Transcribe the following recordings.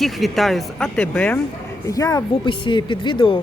Всіх вітаю з АТБ. Я в описі під відео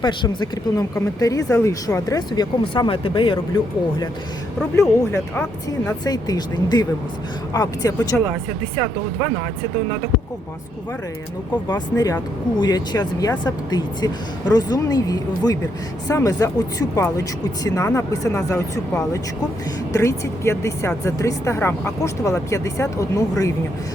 першому закріпленому коментарі залишу адресу, в якому саме АТБ я роблю огляд. Роблю огляд акції на цей тиждень. Дивимось. Акція почалася 10.12 на таку ковбаску, варену, ковбасний ряд, куряча, з м'яса птиці, розумний вибір. Саме за оцю паличку ціна написана за оцю паличку 30,50 за 300 грам, а коштувала 51 гривню.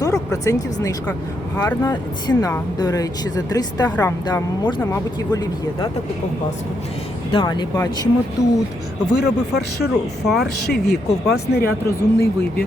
40% знижка. Гарна ціна, до речі, за 300 грам. Да, можна, мабуть, і в олів'є, да, таку ковбаску. Далі бачимо тут вироби фарширу, фаршеві, ковбасний ряд, розумний вибір.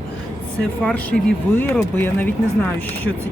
Це фаршеві вироби. Я навіть не знаю, що це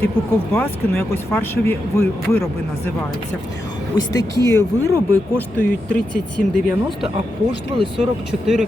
типу ковбаски, ну якось фаршеві вироби називаються. Ось такі вироби коштують 37,90, а коштували 44,90.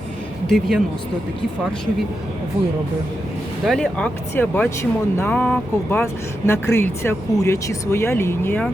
Такі фаршові вироби. Далі акція бачимо на ковбас, на крильця курячі, своя лінія.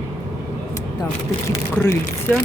Так, такі крильця.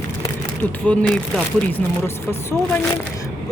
Тут вони да, по-різному розфасовані.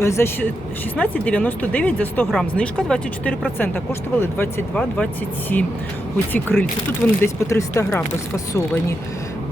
Е, За щ- 16,99 за 100 грам. Знижка 24%. Коштували 22,27. Оці крильця. Тут вони десь по 300 грам розфасовані.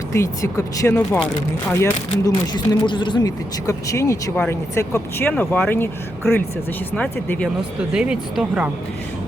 Птиці копчено варені. А я думаю, щось не можу зрозуміти, чи копчені, чи варені. Це копчено варені крильця за 16,99 100 грам.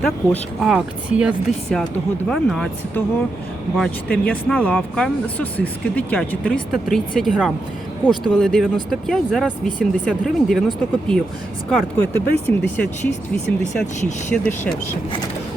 Також акція з 10.12. Бачите, м'ясна лавка, сосиски дитячі 330 грам. Коштували 95, зараз 80 гривень 90 копійок. З карткою ТБ 76,86, ще дешевше.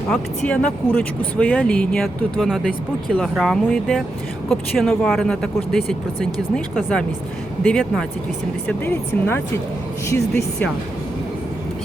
Акція на курочку своя лінія. Тут вона десь по кілограму йде. Копчено варена, також 10% знижка замість 19,89, 17,60.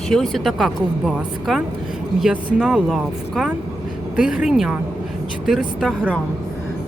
Ще ось така ковбаска, м'ясна лавка, тигриня 400 грам.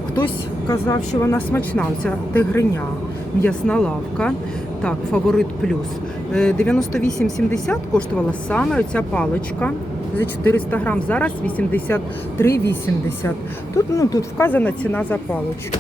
Хтось казав, що вона смачна, оця тигриня, м'ясна лавка. Так, фаворит плюс. Е, 98,70 коштувала саме оця паличка за 400 грам. Зараз 83,80. Тут, ну, тут вказана ціна за паличку.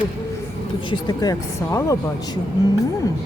Тут щось таке, як сало, бачу. М,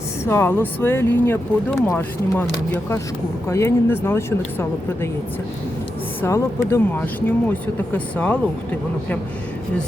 Сало, своя лінія по-домашньому. А Ну, яка шкурка. Я не знала, що у них сало продається. Сало по-домашньому. Ось таке сало. Ух ти, воно прям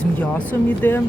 з м'ясом іде,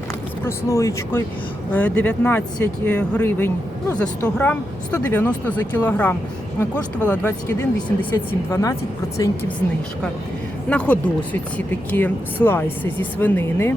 прослоєчкою. Е, 19 гривень ну, за 100 грам, 190 за кілограм. Е, Коштувала 21,87, 12% знижка. На ходу ці такі слайси зі свинини.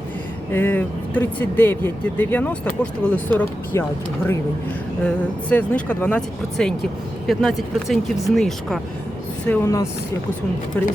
Е, 39,90 коштували 45 гривень. Е, Це знижка 12%. 15% знижка. Це у нас якось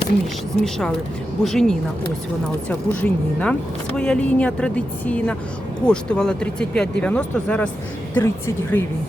зміш, змішали. Буженіна, ось вона, оця буженіна, своя лінія традиційна. Коштувала 35,90, зараз 30 гривень.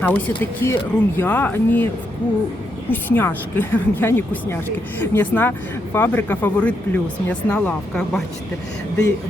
А ось такі рум'яні вкусняшки, рум'яні вкусняшки. М'ясна фабрика Фаворит Плюс, м'ясна лавка, бачите.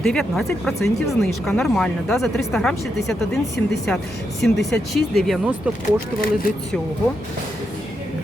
19% знижка, нормально. Да? За 300 грам 61,70, 76,90 коштували до цього.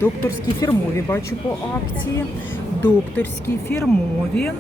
Докторські фірмові бачу по акції. Докторські фірмові.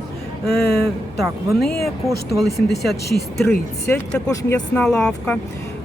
Е, так, вони коштували 76,30, також м'ясна лавка.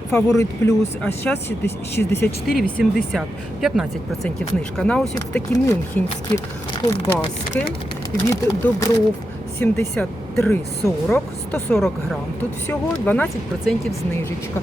Фаворит плюс, а зараз 64,80, 15% знижка. На ось такі мюнхенські ковбаски від Добров 73,40, 140 грам. Тут всього 12% знижечка.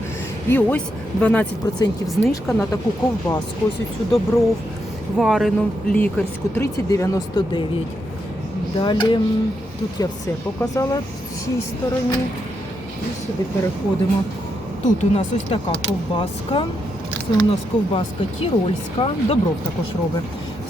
І ось 12% знижка на таку ковбаску, ось цю Добров варену лікарську 30,99. Далі тут я все показала в цій стороні. І сюди переходимо. Тут у нас ось така ковбаска. Це у нас ковбаска тірольська. Добров також робить.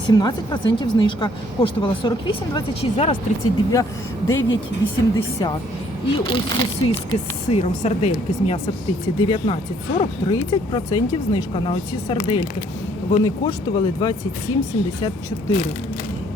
17% знижка. Коштувала 48,26, зараз 39,80. І ось сосиски з сиром, сардельки з м'яса птиці 19,40, 30% знижка на оці сардельки. Вони коштували 27,74.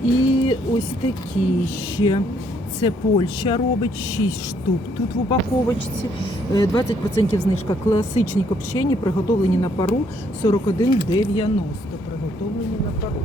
І ось такі ще. Це Польща робить 6 штук. Тут в упаковочці Е, 20% знижка. Класичні копчені, приготовлені на пару 41,90. Приготовлені на пару.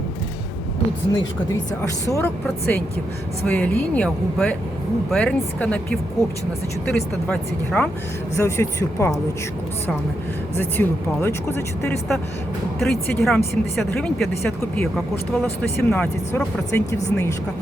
Тут знижка, дивіться, аж 40%. Своя лінія губе, губернська напівкопчена за 420 грам за ось цю паличку саме. За цілу паличку за 430 грам 70 гривень 50 копійок, а коштувала 117, 40% знижка.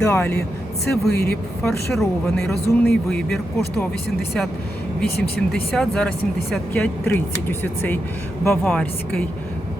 Далі це виріб фарширований, розумний вибір. Коштував 88,70, зараз 75,30. Ось оцей баварський.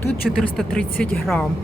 Тут 430 грам.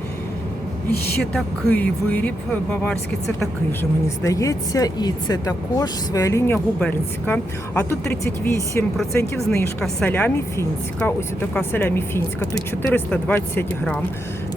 І ще такий виріб баварський, це такий же, мені здається. І це також своя лінія губернська. А тут 38% знижка. Салямі фінська. Ось така салямі фінська. Тут 420 грам.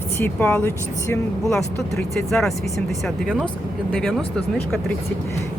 В цій паличці була 130, зараз 80-90, 90, знижка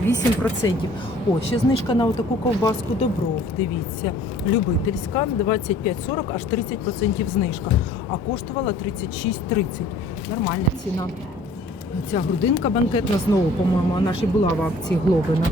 38%. О, ще знижка на отаку ковбаску Добров. Дивіться, любительська 25-40, аж 30% знижка. А коштувала 36,30. Нормальна ціна. Ця грудинка банкетна знову, по-моєму, вона ж і була в акції Глобина.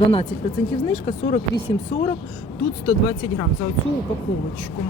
12% знижка, 48,40, тут 120 грам за оцю упаковочку.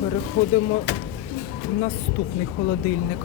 Переходимо наступний холодильник.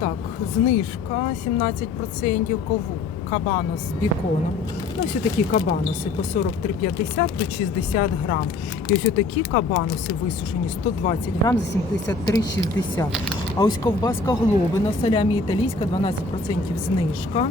Так, знижка 17% кову. Кабанос з біконом. Ну, ось такі кабаноси по 43,50, тут 60 грам. І ось такі кабаноси висушені 120 грам за 73,60. А ось ковбаска глобина, салямі італійська, 12% знижка.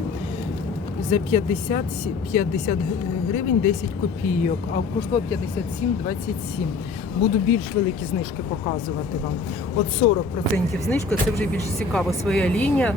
За 50, 50 гривень 10 копійок, а коштував 57,27. Буду більш великі знижки показувати вам. От 40% знижка, це вже більш цікаво. Своя лінія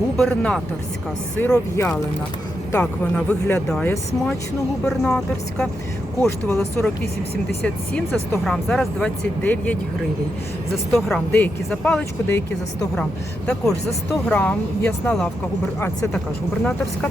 губернаторська, сиров'ялина. Так вона виглядає смачно, губернаторська. Коштувала 48,77 за 100 грам, зараз 29 гривень за 100 грам. Деякі за паличку, деякі за 100 грам. Також за 100 грам ясна лавка, губер... а це така ж губернаторська.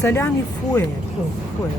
Салямі фует. О, фует.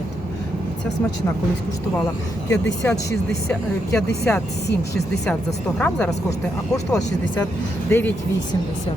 Ця смачна колись коштувала 50, 60, е, 57, 60 за 100 грам, зараз коштує, а коштувала 69,80.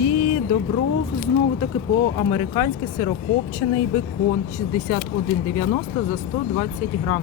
І добров знову таки по-американськи сирокопчений бекон 61,90 за 120 грам.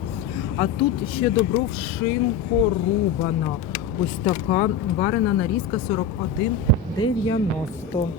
А тут ще добров шинкорубана. Ось така варена нарізка 41,90.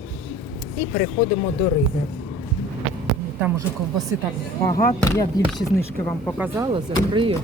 І переходимо до риби. Там уже ковбаси так багато. Я більші знижки вам показала, закрию.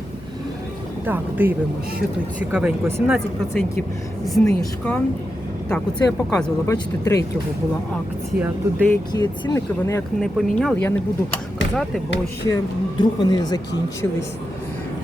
Так, дивимося, що тут цікавенько. 17% знижка. Так, оце я показувала, бачите, третього була акція. Тут деякі цінники вони як не поміняли, я не буду казати, бо ще вдруг вони закінчились.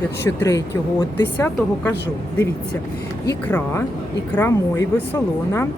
Якщо третього, от десятого кажу, дивіться, ікра, ікра мойви солона,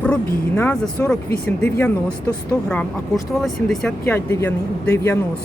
пробійна за 48,90 100 грам, а коштувала 75,90.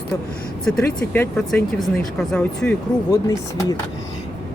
Це 35% знижка за оцю ікру водний світ.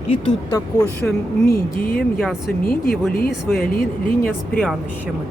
І тут також мідії, м'ясо мідії, в олії своя лі- лінія з прянощами.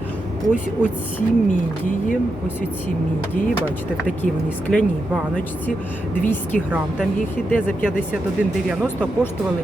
Ось оці мідії, ось оці мідії, бачите, в такій вони скляні баночці, 200 грам. Там їх іде за 51,90, коштували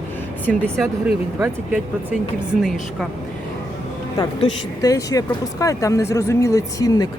70 гривень, 25% знижка. Так, то те, що я пропускаю, там не зрозуміло цінник,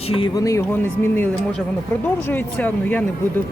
чи вони його не змінили, може воно продовжується, але я не буду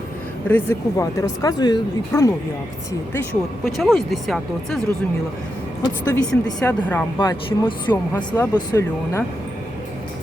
ризикувати. Розказую і про нові акції. Те, що от почалось 10-го, це зрозуміло. От 180 грам, бачимо, сьомга слабосольона.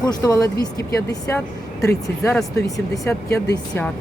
Коштувала 250 30, зараз 180 50.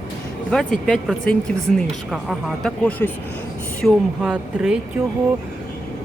25% знижка. Ага, також ось сьомга третього.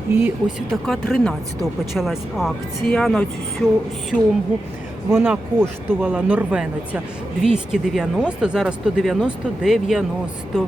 І ось така 13-го почалась акція на цю сьомгу. Вона коштувала норвеноця 290, зараз 190-90.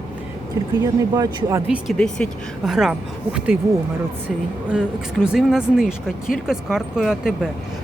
Тільки я не бачу. А, 210 грам. Ух ти, вомер оцей. Е, ексклюзивна знижка, тільки з карткою АТБ.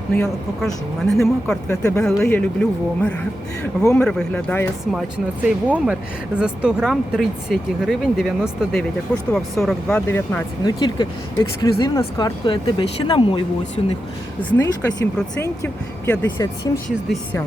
Ну я покажу. У мене нема картки АТБ, але я люблю вомер. Вомер виглядає смачно. Цей вомер за 100 грам 30 гривень 99, а коштував 42,19. Ну тільки ексклюзивна з карткою АТБ. Ще на мойву ось у них знижка 7%, 57,60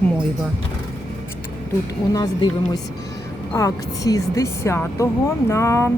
мойва. Тут у нас дивимось акції з 10-го на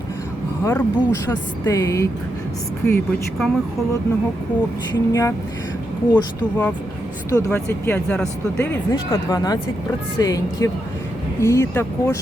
гарбуша стейк з кибочками холодного копчення. Коштував 125, зараз 109, знижка 12%. І також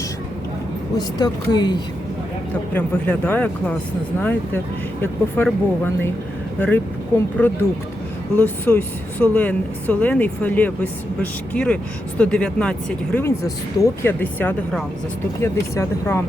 ось такий, так прям виглядає класно, знаєте, як пофарбований рибкомпродукт. Лосось солен, солений філе без, без шкіри 119 гривень за 150 грам. За 150 грам.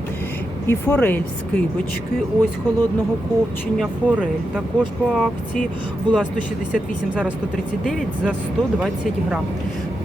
І форель з кибочки, ось холодного копчення. Форель також по акції була 168, зараз 139 за 120 грам.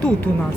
Тут у нас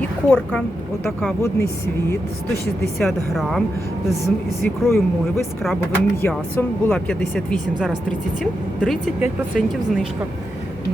і корка, отака водний світ, 160 грам, з, з ікрою мойви, з крабовим м'ясом. Була 58, зараз 37, 35% знижка.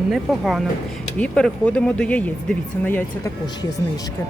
Непогано. І переходимо до яєць. Дивіться, на яйця також є знижки.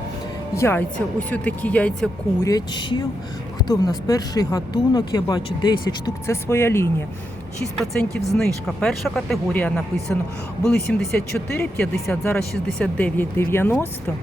Яйця, ось такі яйця курячі. Хто в нас перший гатунок? Я бачу 10 штук. Це своя лінія. 6% знижка. Перша категорія написано. Були 74,50, зараз 69,90.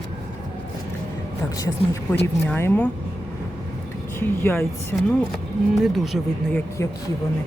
Так, зараз ми їх порівняємо. Такі яйця. Ну, не дуже видно, як, які вони.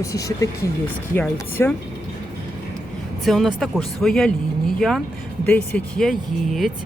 Ось іще такі є яйця. Це у нас також своя лінія, 10 яєць.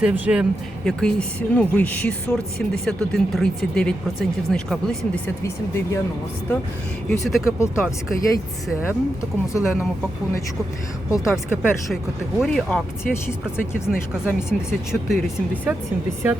Це вже якийсь ну, вищий сорт, 71,39% знижка, були 78,90. І ось таке полтавське яйце в такому зеленому пакуночку. Полтавське першої категорії, акція 6% знижка, замість 74,70, 70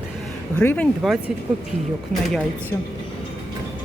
гривень 20 копійок на яйця.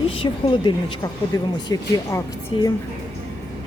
І ще в холодильничках подивимось, які акції.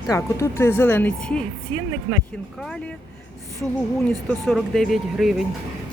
Так, отут зелений цінник на хінкалі з сулугуні 149 гривень.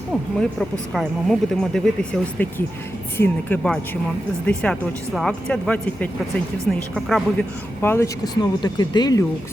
Ну, ми пропускаємо. Ми будемо дивитися ось такі цінники. Бачимо. З 10 числа акція 25% знижка. Крабові палички знову таки делюкс.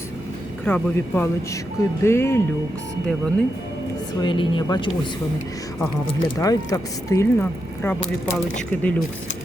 Крабові палички делюкс. Де вони? Своя лінія, бачу, ось вони. Ага, виглядають так стильно. Крабові палички делюкс.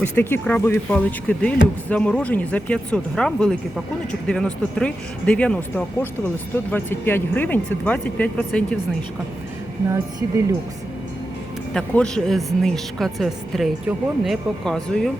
Ось такі крабові палички делюкс заморожені за 500 грам, великий пакуночок 93,90, а коштували 125 гривень, це 25% знижка на ці делюкс. Також е, знижка, це з третього, не показую.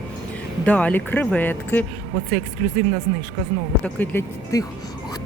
Далі креветки, оце ексклюзивна знижка знову таки для тих,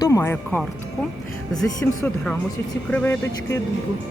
хто має картку. За 700 грам ось ці креветочки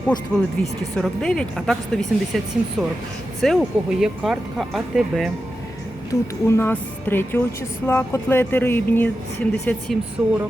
коштували 249, а так 187,40. Це у кого є картка АТБ. Тут у нас 3 числа котлети рибні 77,40.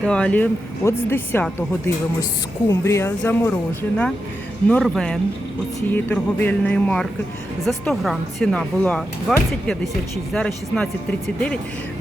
Далі, от з 10-го дивимось, скумбрія заморожена, норвен оцієї торговельної марки. За 100 грам ціна була 20,56, зараз 16,39,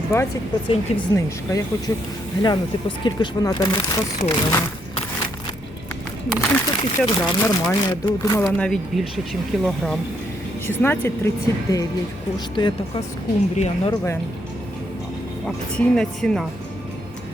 20% знижка. Я хочу глянути, по скільки ж вона там розфасована. 850 грам, нормально, я думала навіть більше, ніж кілограм. 16,39 коштує така скумбрія, норвен. Акційна ціна.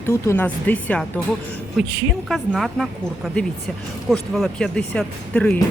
Тут у нас 10-го печінка знатна курка. Дивіться, коштувала 53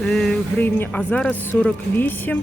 е, гривні, а зараз 48.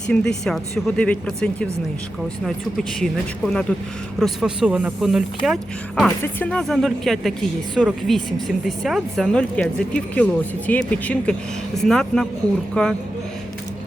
70, всього 9% знижка. Ось на цю печіночку. Вона тут розфасована по 0,5. А, це ціна за 0,5 такі є. 48,70 за 0,5, за пів кіло. Цієї печінки знатна курка.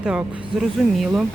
Так, зрозуміло.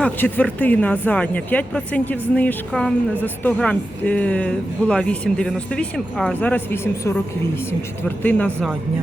Так, четвертина задня 5% знижка. За 100 грам е, була 8,98, а зараз 8,48. Четвертина задня.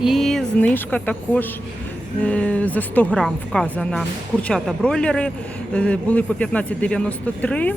І знижка також е, за 100 грам вказана. Курчата бройлери е, були по 15,93.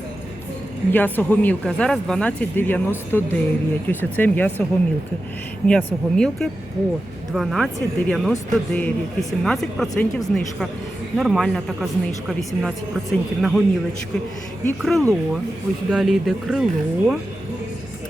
М'ясо гомілки, а зараз 12,99. Ось оце м'ясо гомілки. М'ясо гомілки по 12,99. 18% знижка. Нормальна така знижка, 18% на гомілочки. І крило. Ось далі йде крило.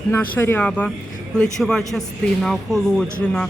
Наша ряба, плечова частина охолоджена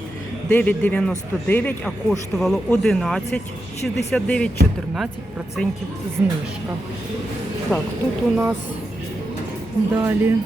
9,99, а коштувало 11,69, 14% знижка. Так, тут у нас далі.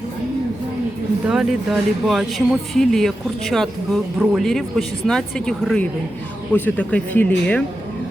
Далі, далі бачимо філе курчат б- бройлерів по 16 гривень. Ось таке філе,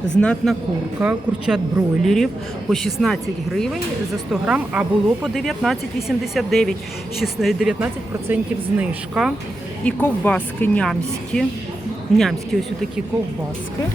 знатна курка, курчат бройлерів по 16 гривень за 100 грам, а було по 19,89, 19% знижка. І ковбаски нямські. Нямські ось такі ковбаски.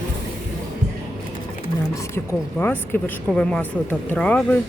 Нямські ковбаски, вершкове масло та трави.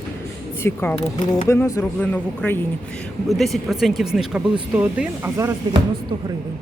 Цікаво, глобино зроблено в Україні. 10% знижка були 101, а зараз 90 гривень.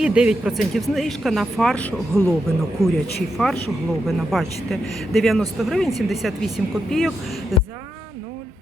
І 9% знижка на фарш глобино, курячий фарш глобино. Бачите, 90 гривень, 78 копійок за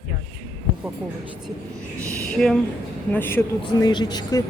0,5 в упаковочці. Ще на що тут знижечки?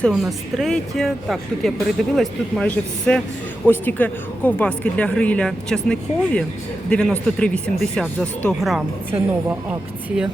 Це у нас третє. Так, тут я передивилась, тут майже все. Ось тільки ковбаски для гриля часникові 93,80 за 100 грам. Це нова акція.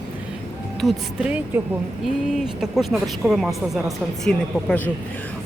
Тут з третього і також на вершкове масло зараз вам ціни покажу.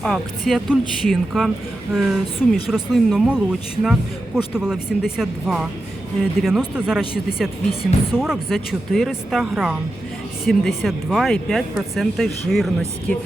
Акція Тульчинка, е, суміш рослинно-молочна, коштувала 82,90, зараз 68,40 за 400 грам. 72,5% жирності,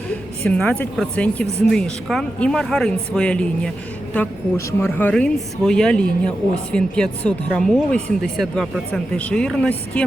17% знижка. І маргарин своя лінія. Також маргарин своя лінія. Ось він 500 грамовий, 72% жирності.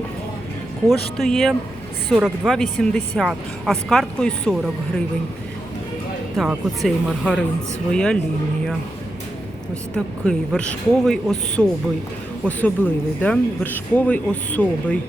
Коштує 42,80, а з карткою 40 гривень. Так, оцей маргарин, своя лінія. Ось такий вершковий особий. Особливий, да? Вершковий особий.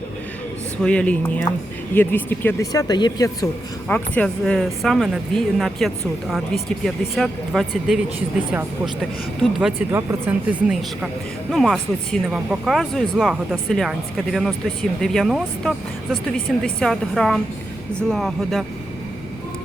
Своя лінія. Є 250, а є 500. Акція е, саме на 500, а 250 29,60 кошти. Тут 22% знижка. Ну, масло ціни вам показую. Злагода селянська 97,90 за 180 грам. Злагода.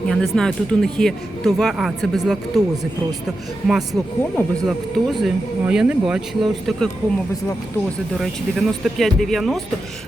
Я не знаю, тут у них є товар, а це без лактози просто. Масло комо без лактози. А я не бачила ось таке комо без лактози, до речі, 95,90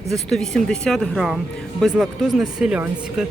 за 180 грам. Безлактозне селянське.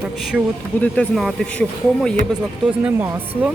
Так що от будете знати, що в комо є безлактозне масло.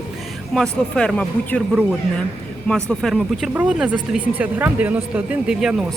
Масло ферма бутербродне. Масло ферми бутербродне за 180 грам 91,90.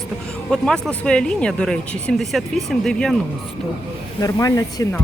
От масло своя лінія, до речі, 78,90. Нормальна ціна.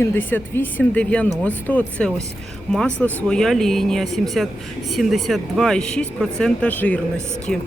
78,90. Це ось масло своя лінія, 72,6% жирності.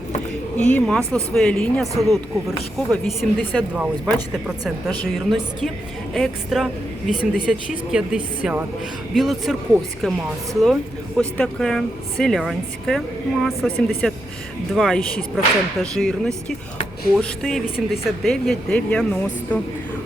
І масло своя лінія солодко-вершкове 82. Ось бачите, процента жирності екстра 86,50. Білоцерковське масло, ось таке селянське масло 72,6% жирності, коштує 89,90.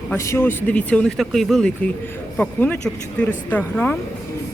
А ще ось дивіться, у них такий великий пакуночок 400 грам.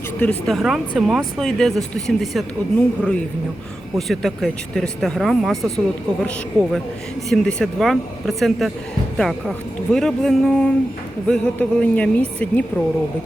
400 грам це масло йде за 171 гривню. Ось отаке 400 грам масло солодковершкове. 72% так, вироблено виготовлення місце Дніпро робить.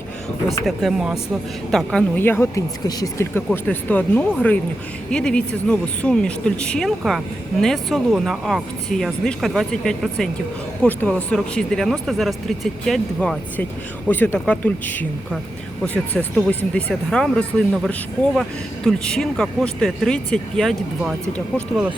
Ось таке масло. Так, а ну яготинське ще скільки коштує 101 гривню. І дивіться знову суміш Тульчинка, не солона акція, знижка 25%. Коштувала 46,90, зараз 35,20. Ось отака тульчинка. Ось оце 180 грам, рослинно-вершкова. Тульчинка коштує 35,20, а коштувала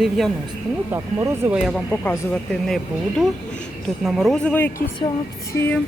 46,90. Ну так, морозиво я вам показувати не буду. Тут на морозиво якісь акції.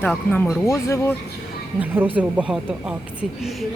Так, на морозиво. На морозиво багато акцій.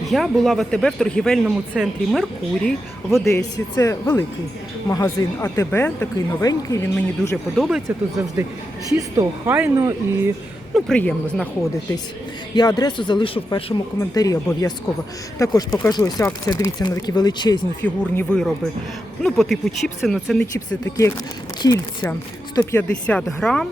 Я була в АТБ в торгівельному центрі Меркурій в Одесі. Це великий магазин АТБ, такий новенький. Він мені дуже подобається. Тут завжди чисто, охайно і ну, приємно знаходитись. Я адресу залишу в першому коментарі обов'язково. Також покажу ось акція. Дивіться на такі величезні фігурні вироби. Ну, по типу чіпси, ну це не чіпси, такі як кільця. 150 грам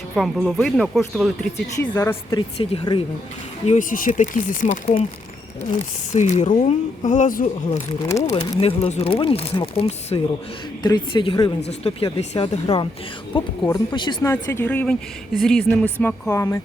щоб вам було видно, коштували 36, зараз 30 гривень. І ось ще такі зі смаком е, сиру глазу... глазуровані, не глазуровані зі смаком сиру. 30 гривень за 150 грам. Попкорн по 16 гривень з різними смаками.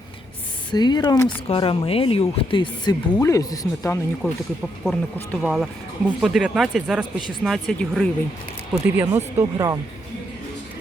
Сиром, з карамелью, ух ти, з цибулею, зі сметаною ніколи такий попкорн не куштувала. Був по 19, зараз по 16 гривень, по 90 грам.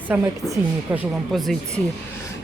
Саме акційні, кажу вам, позиції.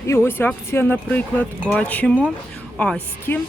І ось акція, наприклад, бачимо Асті.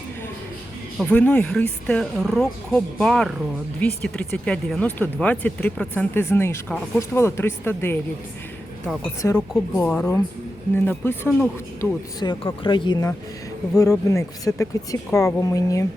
Вино ігристе Рокобаро 235,90, 23% знижка, а коштувало 309. Так, оце Рокобаро. Не написано, хто це, яка країна, виробник. Все таки цікаво мені.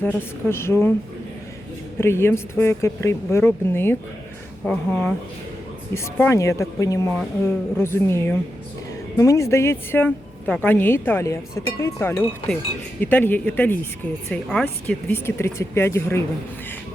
Зараз скажу. Підприємство, яке при... виробник. Ага. Іспанія, я так поніма- е, розумію. Ну, мені здається, так, а ні, Італія. Все таки Італія. Ух ти. Італія, італійський цей Асті 235 гривень.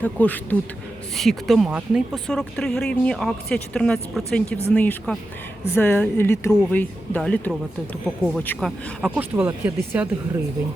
Також тут сік томатний по 43 гривні, акція 14% знижка за літровий, да, літрова тут упаковочка, а коштувала 50 гривень.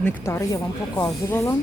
Нектар я вам показувала.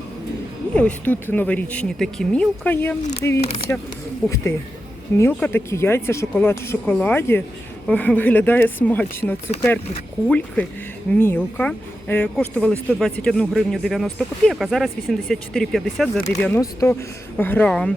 І ось тут новорічні такі мілка є, дивіться. Ух ти, мілка, такі яйця, шоколад в шоколаді. Виглядає смачно. Цукерки, кульки, мілка. Е, Коштували 121 гривню 90 копійок, а зараз 84,50 за 90 грам.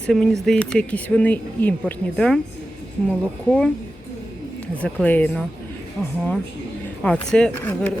Це, мені здається, якісь вони імпортні, да? Молоко заклеєно. Ага. А, це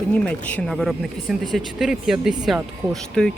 Німеччина виробник 84,50 коштують.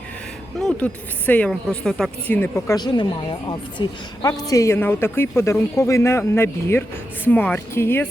Ну тут все я вам просто так ціни покажу, немає акцій. Акція є на отакий подарунковий набір Smarties,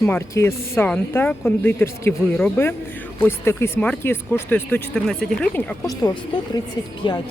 Smarties Santa, кондитерські вироби. Ось такий Smarties коштує 114 гривень, а коштував 135.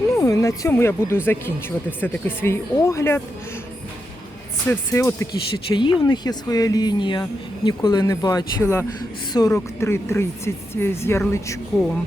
Ну, на цьому я буду закінчувати все-таки свій огляд. Це все, от такі ще чаї в них є своя лінія, ніколи не бачила. 43,30 з ярличком.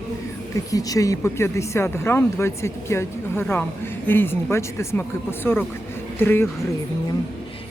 Такі чаї по 50 грам, 25 грам. Різні, бачите, смаки по 43 гривні.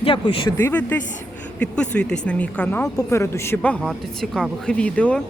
Дякую, що дивитесь. Підписуйтесь на мій канал. Попереду ще багато цікавих відео.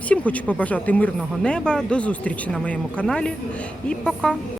Всім хочу побажати мирного неба. До зустрічі на моєму каналі і пока!